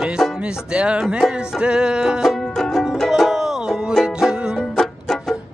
It's Mr. Mister, what we do?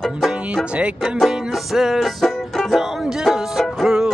Only take a ministers, I'm just crew.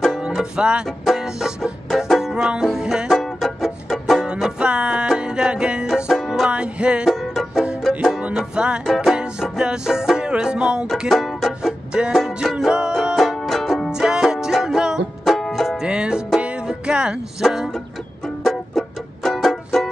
Gonna fight this, this wrong.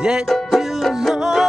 That you know.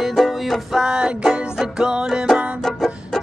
Why do you fight against the?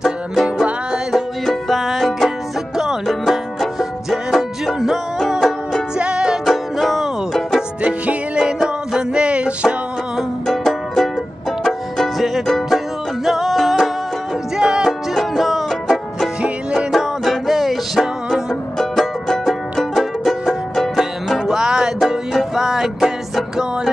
Tell me why do you fight against the calling man? Didn't you know?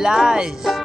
lies.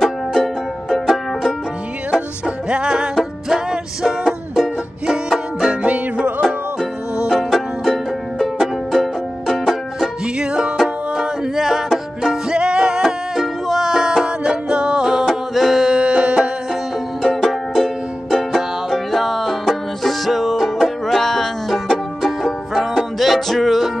True.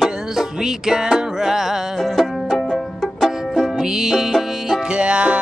Yes, we can run. We can.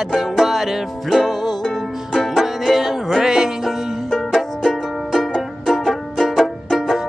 let the water flow when it rains.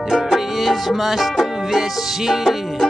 There is much to be achieved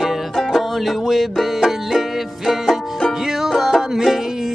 if only we believe in you and me.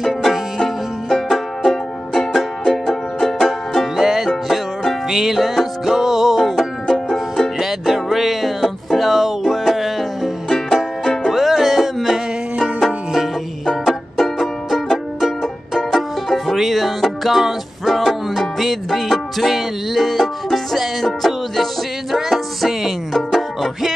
Let your feelings